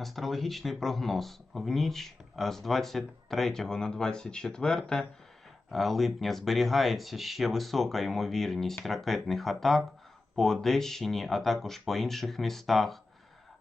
Астрологічний прогноз. В ніч е, з 23 на 24 е, липня зберігається ще висока ймовірність ракетних атак по Одещині, а також по інших містах.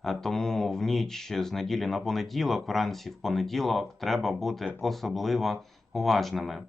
Е, Тому в ніч з неділі на понеділок, вранці в понеділок, треба бути особливо уважними.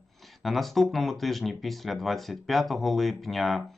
На наступному тижні, після 25 липня,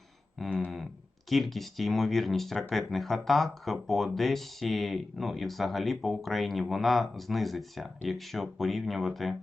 кількість і ймовірність ракетних атак по Одесі, ну і взагалі по Україні, вона знизиться, якщо порівнювати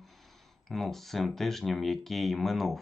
ну, з цим тижнем, який минув.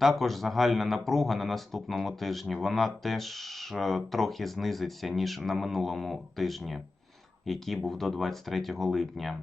Також загальна напруга на наступному тижні, вона теж е, трохи знизиться, ніж на минулому тижні, який був до 23 липня.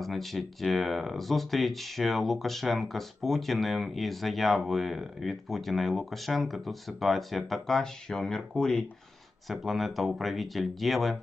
Значить, е, зустріч Лукашенка з Путіним і заяви від Путіна і Лукашенка. Тут ситуація така, що Меркурій це планета управитель Дєви.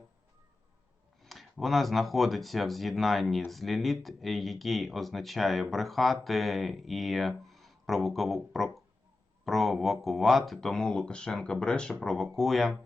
Вона знаходиться в з'єднанні з Ліліт, який означає брехати і провокувати. Тому Лукашенко бреше, провокує.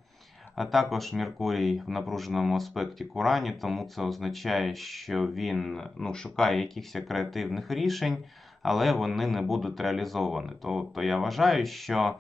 А також Меркурій в напруженому аспекті к Урані, тому це означає, що він ну, шукає якихось креативних рішень, але вони не будуть реалізовані. Тобто я вважаю, що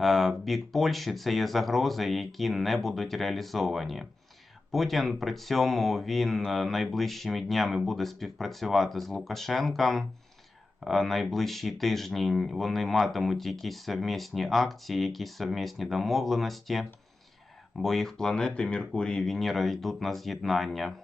е, в бік Польщі це є загрози, які не будуть реалізовані. Путін при цьому він е, найближчими днями буде співпрацювати з Лукашенком. Е, Найближчі тижні вони матимуть якісь совмісні акції, якісь совмісні домовленості, бо їх планети Меркурій і Венера йдуть на з'єднання.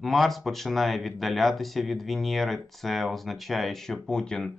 Марс починає віддалятися від Венери. Це означає, що Путін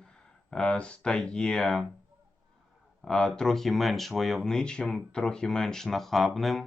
е, стає трохи менш войовничим, трохи менш нахабним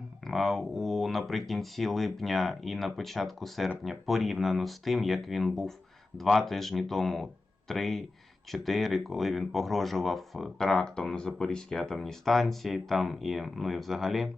у наприкінці липня і на початку серпня, порівняно з тим, як він був два тижні тому, три-чотири, коли він погрожував терактом на Запорізькій атомній станції, там і, ну, і взагалі.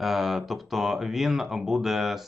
Е, Тобто він буде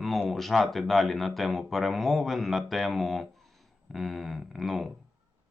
ну, жати далі на тему перемовин, на тему ну,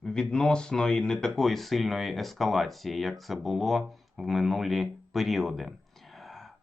відносної не такої сильної ескалації, як це було в минулі періоди.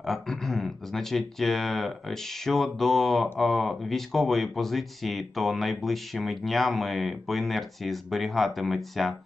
Е, Значить, е, щодо військової позиції, то найближчими днями по інерції зберігатиметься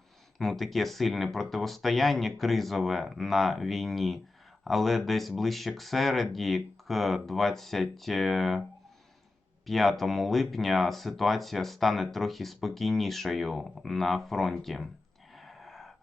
ну, таке сильне противостояння кризове на війні, але десь ближче к середі, к 25 липня, ситуація стане трохи спокійнішою на фронті.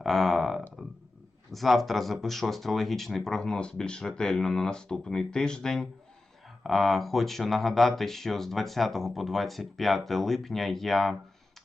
Е, Завтра запишу астрологічний прогноз більш ретельно на наступний тиждень. Хочу нагадати, що з 20 по 25 липня я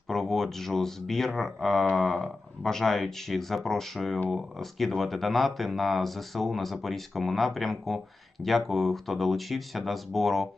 проводжу збір. а, Бажаючих запрошую скидувати донати на ЗСУ на Запорізькому напрямку. Дякую, хто долучився до збору.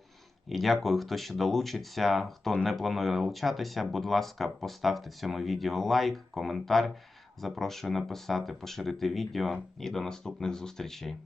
І дякую, хто ще долучиться. Хто не планує долучатися, будь ласка, поставте цьому відео лайк, коментар. Запрошую написати, поширити відео і до наступних зустрічей.